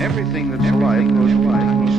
everything that's alive grows from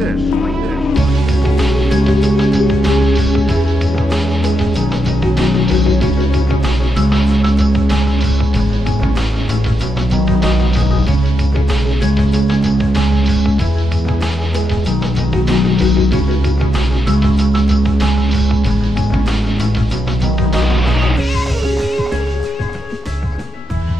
muitas, muitas.